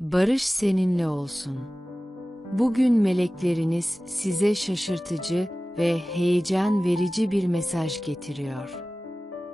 Barış seninle olsun. Bugün melekleriniz size şaşırtıcı ve heyecan verici bir mesaj getiriyor.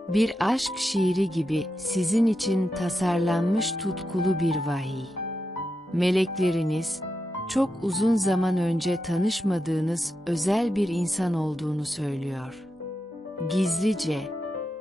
Bir aşk şiiri gibi sizin için tasarlanmış tutkulu bir vahiy. Melekleriniz, çok uzun zaman önce tanışmadığınız özel bir insan olduğunu söylüyor. Gizlice,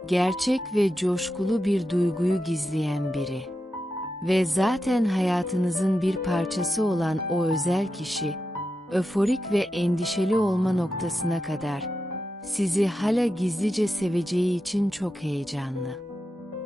gerçek ve coşkulu bir duyguyu gizleyen biri. Ve zaten hayatınızın bir parçası olan o özel kişi, öforik ve endişeli olma noktasına kadar, sizi hala gizlice seveceği için çok heyecanlı.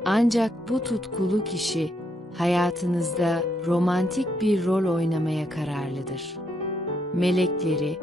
Ancak bu tutkulu kişi, hayatınızda romantik bir rol oynamaya kararlıdır. Melekleri,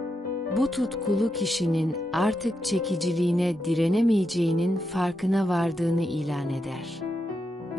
bu tutkulu kişinin artık çekiciliğine direnemeyeceğinin farkına vardığını ilan eder.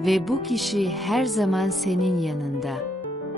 Ve bu kişi her zaman senin yanında.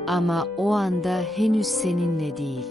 Ama o anda henüz seninle değil.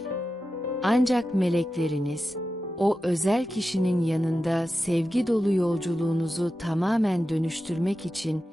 Ancak melekleriniz, o özel kişinin yanında sevgi dolu yolculuğunuzu tamamen dönüştürmek için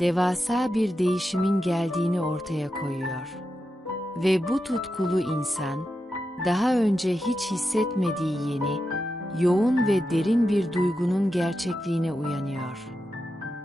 devasa bir değişimin geldiğini ortaya koyuyor. Ve bu tutkulu insan, daha önce hiç hissetmediği yeni, yoğun ve derin bir duygunun gerçekliğine uyanıyor.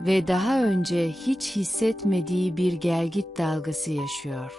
Ve daha önce hiç hissetmediği bir gelgit dalgası yaşıyor.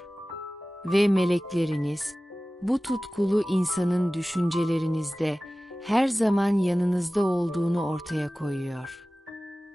Ve melekleriniz, bu tutkulu insanın düşüncelerinizde her zaman yanınızda olduğunu ortaya koyuyor.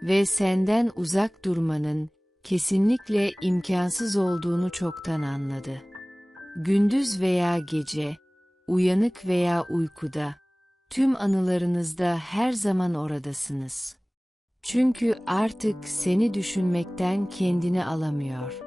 Ve senden uzak durmanın kesinlikle imkansız olduğunu çoktan anladı. Gündüz veya gece, uyanık veya uykuda, tüm anılarınızda her zaman oradasınız. Çünkü artık seni düşünmekten kendini alamıyor.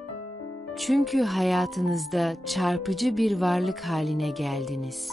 Çünkü hayatınızda çarpıcı bir varlık haline geldiniz.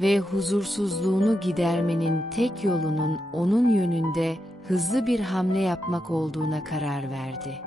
Ve huzursuzluğunu gidermenin tek yolunun onun yönünde hızlı bir hamle yapmak olduğuna karar verdi.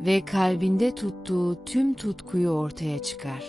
Ve kalbinde tuttuğu tüm tutkuyu ortaya çıkar.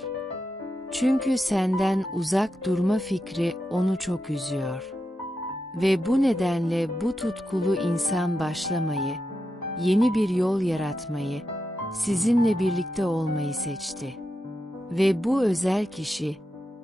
Çünkü senden uzak durma fikri onu çok üzüyor. Ve bu nedenle bu tutkulu insan başlamayı, yeni bir yol yaratmayı, sizinle birlikte olmayı seçti. Ve bu özel kişi,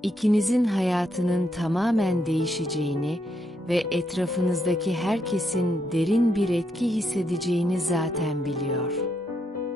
ikinizin hayatının tamamen değişeceğini ve etrafınızdaki herkesin derin bir etki hissedeceğini zaten biliyor.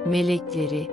Melekleri,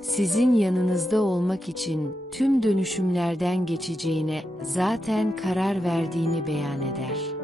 sizin yanınızda olmak için tüm dönüşümlerden geçeceğine zaten karar verdiğini beyan eder.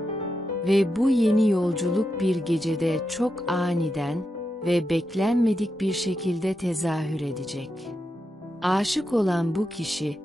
Ve bu yeni yolculuk bir gecede çok aniden ve beklenmedik bir şekilde tezahür edecek. Aşık olan bu kişi,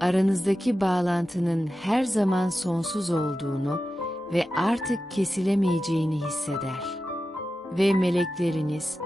aranızdaki bağlantının her zaman sonsuz olduğunu ve artık kesilemeyeceğini hisseder. Ve melekleriniz,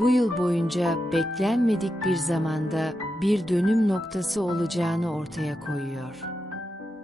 bu yıl boyunca beklenmedik bir zamanda bir dönüm noktası olacağını ortaya koyuyor.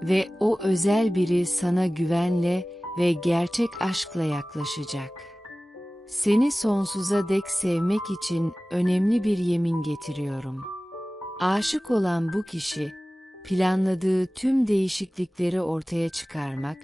Ve o özel biri sana güvenle ve gerçek aşkla yaklaşacak. Seni sonsuza dek sevmek için önemli bir yemin getiriyorum. Aşık olan bu kişi, planladığı tüm değişiklikleri ortaya çıkarmak,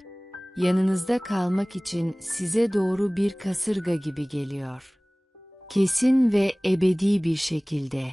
yanınızda kalmak için size doğru bir kasırga gibi geliyor. Kesin ve ebedi bir şekilde.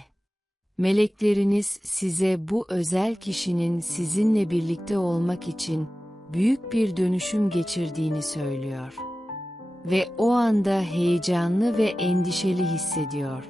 Melekleriniz size bu özel kişinin sizinle birlikte olmak için büyük bir dönüşüm geçirdiğini söylüyor. Ve o anda heyecanlı ve endişeli hissediyor.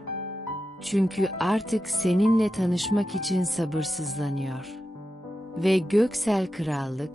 Çünkü artık seninle tanışmak için sabırsızlanıyor. Ve göksel krallık,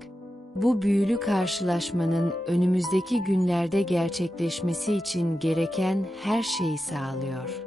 bu büyülü karşılaşmanın önümüzdeki günlerde gerçekleşmesi için gereken her şeyi sağlıyor.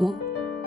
Bu,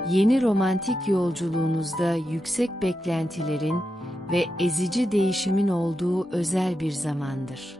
yeni romantik yolculuğunuzda yüksek beklentilerin ve ezici değişimin olduğu özel bir zamandır.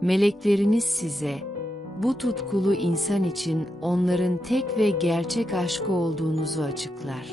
Melekleriniz size, bu tutkulu insan için onların tek ve gerçek aşkı olduğunuzu açıklar.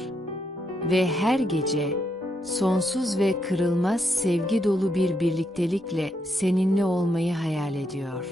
Ve her gece, sonsuz ve kırılmaz sevgi dolu bir birliktelikle seninle olmayı hayal ediyor.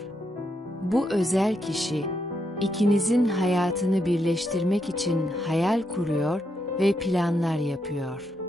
Bu özel kişi, ikinizin hayatını birleştirmek için hayal kuruyor ve planlar yapıyor.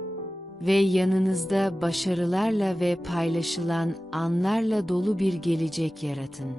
Ve yanınızda başarılarla ve paylaşılan anlarla dolu bir gelecek yaratın.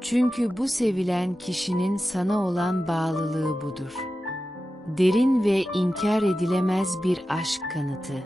Çünkü bu sevilen kişinin sana olan bağlılığı budur. derin ve inkar edilemez bir aşk kanıtı.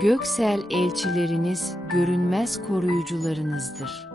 Göksel elçileriniz görünmez koruyucularınızdır.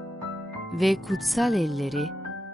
Ve kutsal elleri,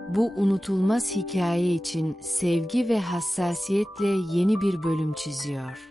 bu unutulmaz hikaye için sevgi ve hassasiyetle yeni bir bölüm çiziyor.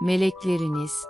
Melekleriniz,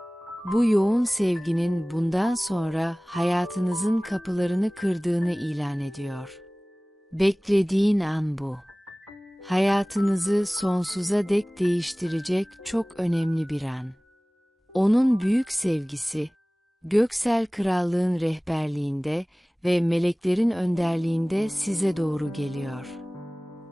bu yoğun sevginin bundan sonra hayatınızın kapılarını kırdığını ilan ediyor. Beklediğin an bu. Hayatınızı sonsuza dek değiştirecek çok önemli bir an. Onun büyük sevgisi, Göksel Krallığın rehberliğinde ve meleklerin önderliğinde size doğru geliyor.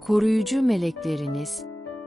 Koruyucu melekleriniz,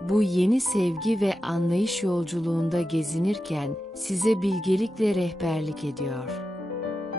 bu yeni sevgi ve anlayış yolculuğunda gezinirken size bilgelikle rehberlik ediyor.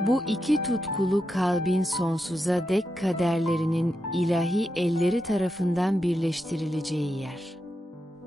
Bu iki tutkulu kalbin sonsuza dek kaderlerinin ilahi elleri tarafından birleştirileceği yer.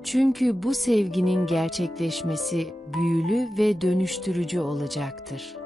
Çünkü bu sevginin gerçekleşmesi büyülü ve dönüştürücü olacaktır.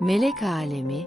Melek alemi,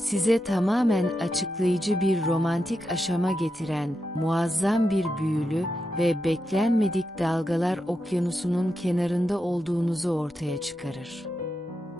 size tamamen açıklayıcı bir romantik aşama getiren muazzam bir büyülü ve beklenmedik dalgalar okyanusunun kenarında olduğunuzu ortaya çıkarır.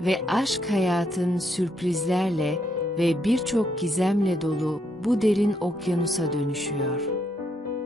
Ve aşk hayatın sürprizlerle ve birçok gizemle dolu bu derin okyanusa dönüşüyor.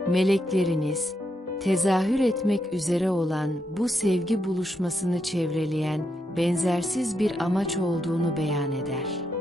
Melekleriniz, tezahür etmek üzere olan bu sevgi buluşmasını çevreleyen benzersiz bir amaç olduğunu beyan eder.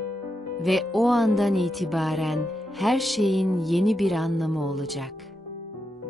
Ve o andan itibaren her şeyin yeni bir anlamı olacak.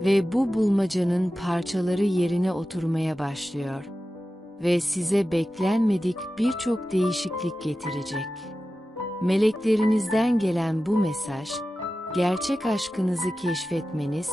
Ve bu bulmacanın parçaları yerine oturmaya başlıyor. Ve size beklenmedik birçok değişiklik getirecek. Meleklerinizden gelen bu mesaj, gerçek aşkınızı keşfetmeniz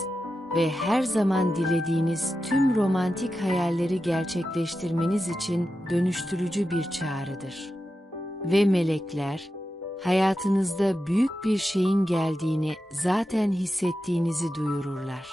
ve her zaman dilediğiniz tüm romantik hayalleri gerçekleştirmeniz için dönüştürücü bir çağrıdır. Ve melekler, hayatınızda büyük bir şeyin geldiğini zaten hissettiğinizi duyururlar.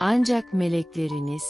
Ancak melekleriniz,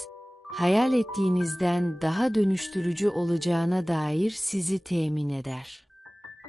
hayal ettiğinizden daha dönüştürücü olacağına dair sizi temin eder.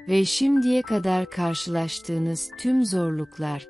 Ve şimdiye kadar karşılaştığınız tüm zorluklar,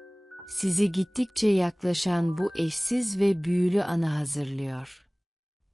sizi gittikçe yaklaşan bu eşsiz ve büyülü ana hazırlıyor.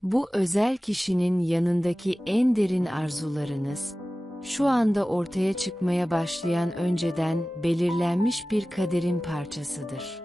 Bu özel kişinin yanındaki en derin arzularınız, şu anda ortaya çıkmaya başlayan önceden belirlenmiş bir kaderin parçasıdır.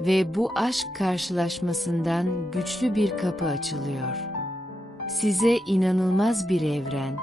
Ve bu aşk karşılaşmasından güçlü bir kapı açılıyor. Size inanılmaz bir evren,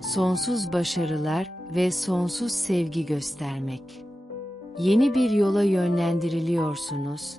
sonsuz başarılar ve sonsuz sevgi göstermek. Yeni bir yola yönlendiriliyorsunuz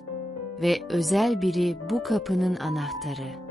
ve özel biri bu kapının anahtarı.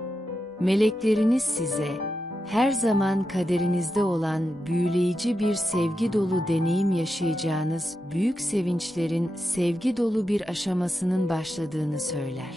Melekleriniz size, her zaman kaderinizde olan büyüleyici bir sevgi dolu deneyim yaşayacağınız büyük sevinçlerin sevgi dolu bir aşamasının başladığını söyler.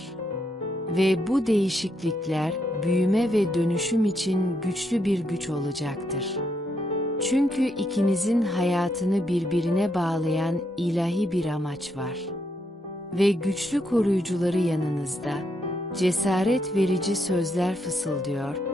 Ve bu değişiklikler büyüme ve dönüşüm için güçlü bir güç olacaktır. Çünkü ikinizin hayatını birbirine bağlayan ilahi bir amaç var. Ve güçlü koruyucuları yanınızda, cesaret verici sözler fısıldıyor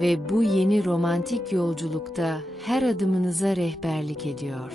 ve bu yeni romantik yolculukta her adımınıza rehberlik ediyor.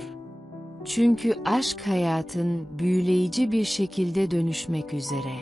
Çünkü aşk hayatın büyüleyici bir şekilde dönüşmek üzere.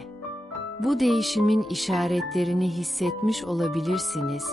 Bu değişimin işaretlerini hissetmiş olabilirsiniz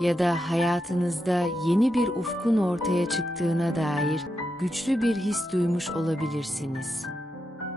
ya da hayatınızda yeni bir ufkun ortaya çıktığına dair güçlü bir his duymuş olabilirsiniz.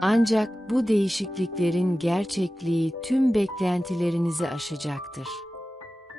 Ancak bu değişikliklerin gerçekliği tüm beklentilerinizi aşacaktır.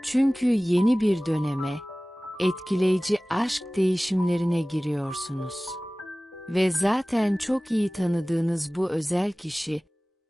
Çünkü yeni bir döneme, etkileyici aşk değişimlerine giriyorsunuz. Ve zaten çok iyi tanıdığınız bu özel kişi,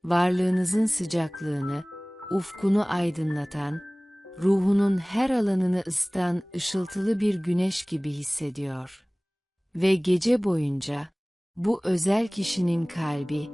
varlığınızın sıcaklığını, ufkunu aydınlatan, ruhunun her alanını ısıtan ışıltılı bir güneş gibi hissediyor. Ve gece boyunca, bu özel kişinin kalbi,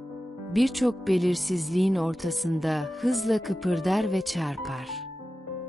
birçok belirsizliğin ortasında hızla kıpırdar ve çarpar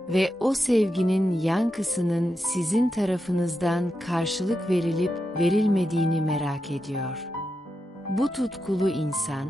ve o sevginin yankısının sizin tarafınızdan karşılık verilip verilmediğini merak ediyor. Bu tutkulu insan,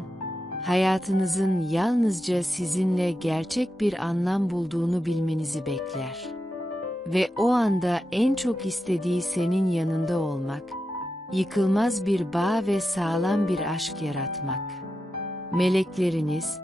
hayatınızın yalnızca sizinle gerçek bir anlam bulduğunu bilmenizi bekler. Ve o anda en çok istediği senin yanında olmak, yıkılmaz bir bağ ve sağlam bir aşk yaratmak. Melekleriniz,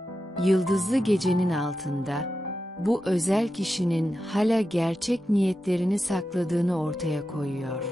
yıldızlı gecenin altında, bu özel kişinin hala gerçek niyetlerini sakladığını ortaya koyuyor.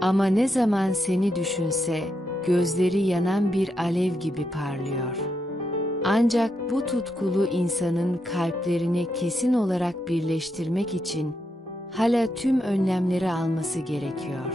Ama ne zaman seni düşünse, gözleri yanan bir alev gibi parlıyor. Ancak bu tutkulu insanın kalplerini kesin olarak birleştirmek için hala tüm önlemleri alması gerekiyor.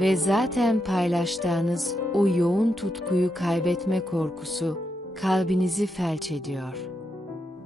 Ve zaten paylaştığınız o yoğun tutkuyu kaybetme korkusu kalbinizi felç ediyor.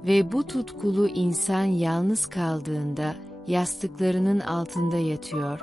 Ve bu tutkulu insan yalnız kaldığında yastıklarının altında yatıyor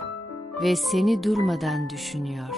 ve seni durmadan düşünüyor.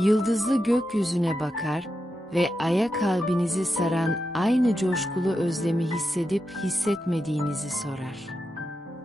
Yıldızlı gökyüzüne bakar ve aya kalbinizi saran aynı coşkulu özlemi hissedip hissetmediğinizi sorar.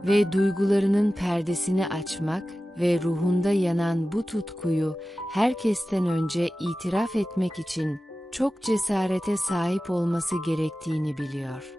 Ve duygularının perdesini açmak ve ruhunda yanan bu tutkuyu herkesten önce itiraf etmek için çok cesarete sahip olması gerektiğini biliyor.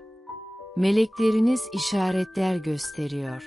Melekleriniz işaretler gösteriyor.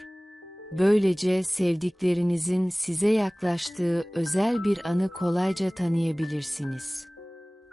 Böylece sevdiklerinizin size yaklaştığı özel bir anı kolayca tanıyabilirsiniz.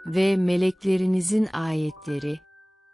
Ve meleklerinizin ayetleri,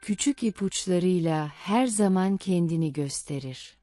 küçük ipuçlarıyla her zaman kendini gösterir.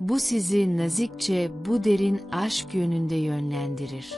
Bu sizi nazikçe bu derin aşk yönünde yönlendirir.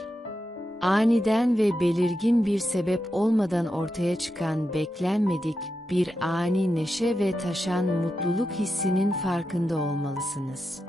Aniden ve belirgin bir sebep olmadan ortaya çıkan beklenmedik bir ani neşe ve taşan mutluluk hissinin farkında olmalısınız.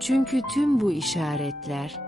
Çünkü tüm bu işaretler,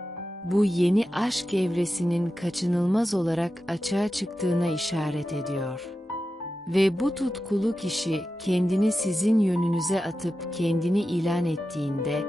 bu yeni aşk evresinin kaçınılmaz olarak açığa çıktığına işaret ediyor. Ve bu tutkulu kişi kendini sizin yönünüze atıp kendini ilan ettiğinde,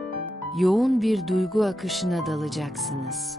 yoğun bir duygu akışına dalacaksınız.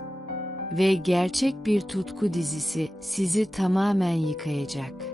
Ve gerçek bir tutku dizisi sizi tamamen yıkayacak.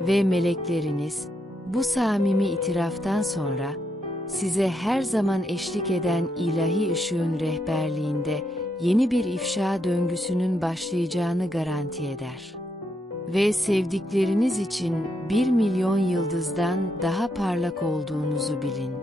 Ve melekleriniz, bu samimi itiraftan sonra, size her zaman eşlik eden ilahi ışığın rehberliğinde yeni bir ifşa döngüsünün başlayacağını garanti eder. Ve sevdikleriniz için bir milyon yıldızdan daha parlak olduğunuzu bilin.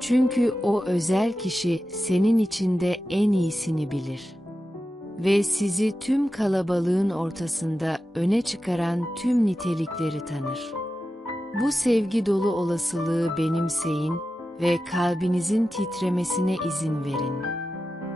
Çünkü o özel kişi senin içinde en iyisini bilir. Ve sizi tüm kalabalığın ortasında öne çıkaran tüm nitelikleri tanır. Bu sevgi dolu olasılığı benimseyin ve kalbinizin titremesine izin verin.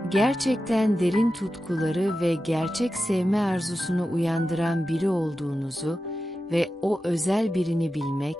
Gerçekten derin tutkuları ve gerçek sevme arzusunu uyandıran biri olduğunuzu ve o özel birini bilmek,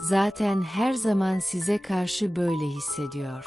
zaten her zaman size karşı böyle hissediyor.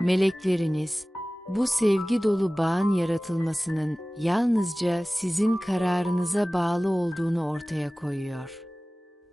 Melekleriniz, bu sevgi dolu bağın yaratılmasının yalnızca sizin kararınıza bağlı olduğunu ortaya koyuyor.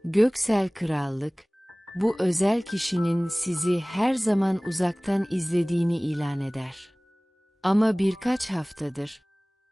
Göksel Krallık, bu özel kişinin sizi her zaman uzaktan izlediğini ilan eder. Ama birkaç haftadır,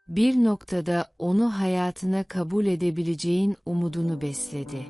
bir noktada onu hayatına kabul edebileceğin umudunu besledi.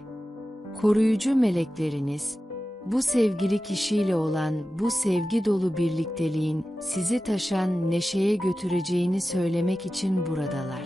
Koruyucu melekleriniz, bu sevgili kişiyle olan bu sevgi dolu birlikteliğin sizi taşan neşeye götüreceğini söylemek için buradalar.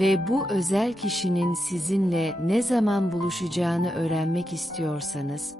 Ve bu özel kişinin sizinle ne zaman buluşacağını öğrenmek istiyorsanız,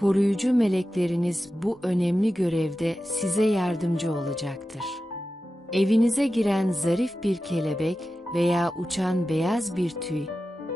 koruyucu melekleriniz bu önemli görevde size yardımcı olacaktır. Evinize giren zarif bir kelebek veya uçan beyaz bir tüy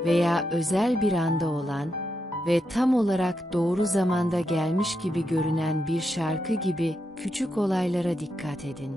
veya özel bir anda olan ve tam olarak doğru zamanda gelmiş gibi görünen bir şarkı gibi küçük olaylara dikkat edin.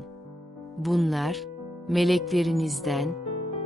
Bunlar, meleklerinizden,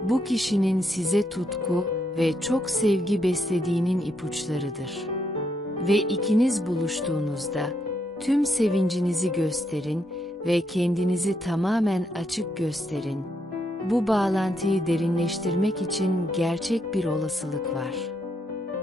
bu kişinin size tutku ve çok sevgi beslediğinin ipuçlarıdır. Ve ikiniz buluştuğunuzda, tüm sevincinizi gösterin ve kendinizi tamamen açık gösterin. Bu bağlantıyı derinleştirmek için gerçek bir olasılık var.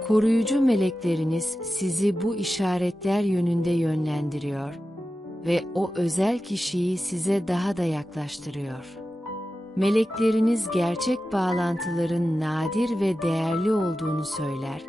Koruyucu melekleriniz sizi bu işaretler yönünde yönlendiriyor ve o özel kişiyi size daha da yaklaştırıyor. Melekleriniz gerçek bağlantıların nadir ve değerli olduğunu söyler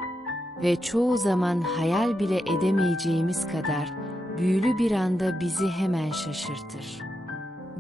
ve çoğu zaman hayal bile edemeyeceğimiz kadar büyülü bir anda bizi hemen şaşırtır.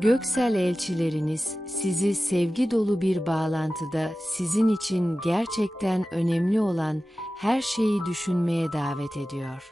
Göksel elçileriniz sizi sevgi dolu bir bağlantıda sizin için gerçekten önemli olan her şeyi düşünmeye davet ediyor.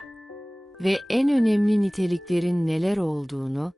Ve en önemli niteliklerin neler olduğunu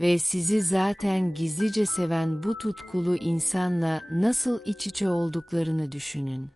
ve sizi zaten gizlice seven bu tutkulu insanla nasıl iç içe olduklarını düşünün.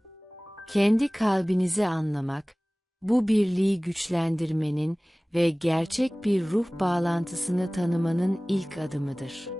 Kendi kalbinizi anlamak bu birliği güçlendirmenin ve gerçek bir ruh bağlantısını tanımanın ilk adımıdır.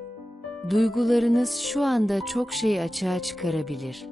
Duygularınız şu anda çok şey açığa çıkarabilir.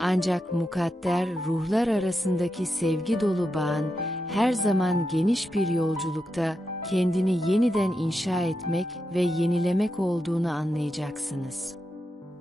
Ancak mukadder ruhlar arasındaki sevgi dolu bağın her zaman geniş bir yolculukta kendini yeniden inşa etmek ve yenilemek olduğunu anlayacaksınız.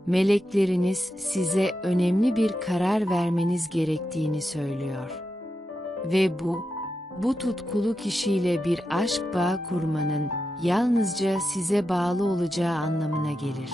Melekleriniz size önemli bir karar vermeniz gerektiğini söylüyor. Ve bu, bu tutkulu kişiyle bir aşk bağı kurmanın yalnızca size bağlı olacağı anlamına gelir.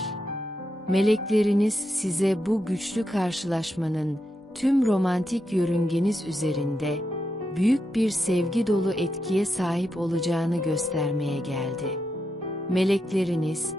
Melekleriniz size bu güçlü karşılaşmanın tüm romantik yörüngeniz üzerinde büyük bir sevgi dolu etkiye sahip olacağını göstermeye geldi. Melekleriniz,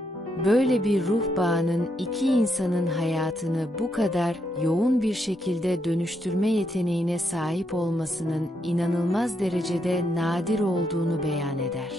böyle bir ruh bağının iki insanın hayatını bu kadar yoğun bir şekilde dönüştürme yeteneğine sahip olmasının inanılmaz derecede nadir olduğunu beyan eder.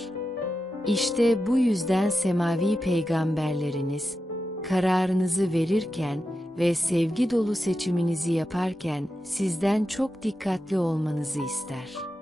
İşte bu yüzden semavi peygamberleriniz, kararınızı verirken ve sevgi dolu seçiminizi yaparken sizden çok dikkatli olmanızı ister.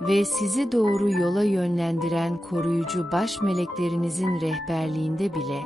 Ve sizi doğru yola yönlendiren koruyucu baş meleklerinizin rehberliğinde bile,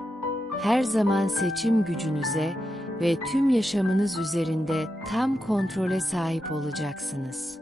her zaman seçim gücünüze ve tüm yaşamınız üzerinde tam kontrole sahip olacaksınız.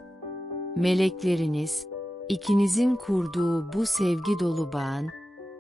Melekleriniz, ikinizin kurduğu bu sevgi dolu bağın,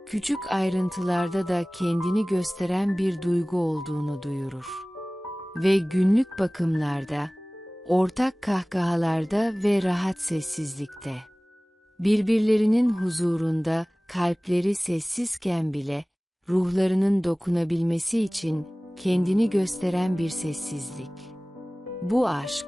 küçük ayrıntılarda da kendini gösteren bir duygu olduğunu duyurur. Ve günlük bakımlarda, ortak kahkahalarda ve rahat sessizlikte. Birbirlerinin huzurunda kalpleri sessizken bile ruhlarının dokunabilmesi için kendini gösteren bir sessizlik. Bu aşk,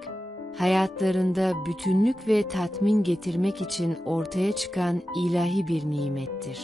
hayatlarında bütünlük ve tatmin getirmek için ortaya çıkan ilahi bir nimettir.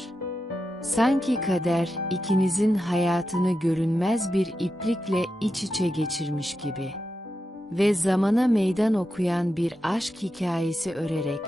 Sanki kader ikinizin hayatını görünmez bir iplikle iç içe geçirmiş gibi ve zamana meydan okuyan bir aşk hikayesi örerek,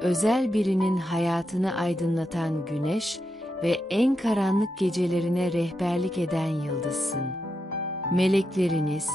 özel birinin hayatını aydınlatan güneş ve en karanlık gecelerine rehberlik eden yıldızsın. Melekleriniz,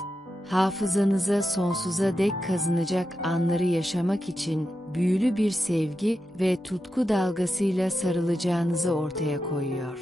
hafızanıza sonsuza dek kazınacak anları yaşamak için büyülü bir sevgi ve tutku dalgasıyla sarılacağınızı ortaya koyuyor.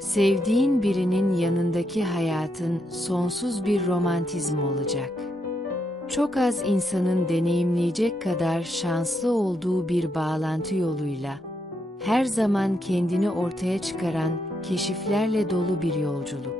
Sevdiğin birinin yanındaki hayatın sonsuz bir romantizm olacak. Çok az insanın deneyimleyecek kadar şanslı olduğu bir bağlantı yoluyla, her zaman kendini ortaya çıkaran keşiflerle dolu bir yolculuk.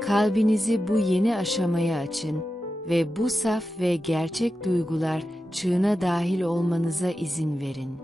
Kalbinizi bu yeni aşamaya açın ve bu saf ve gerçek duygular çığına dahil olmanıza izin verin.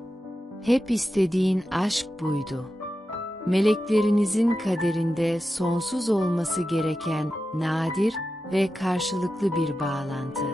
Hep istediğin aşk buydu. Meleklerinizin kaderinde sonsuz olması gereken nadir ve karşılıklı bir bağlantı.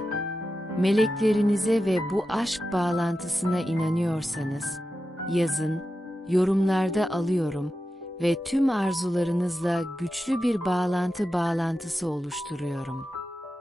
Meleklerinize ve bu aşk bağlantısına inanıyorsanız, yazın, yorumlarda alıyorum ve tüm arzularınızla güçlü bir bağlantı bağlantısı oluşturuyorum.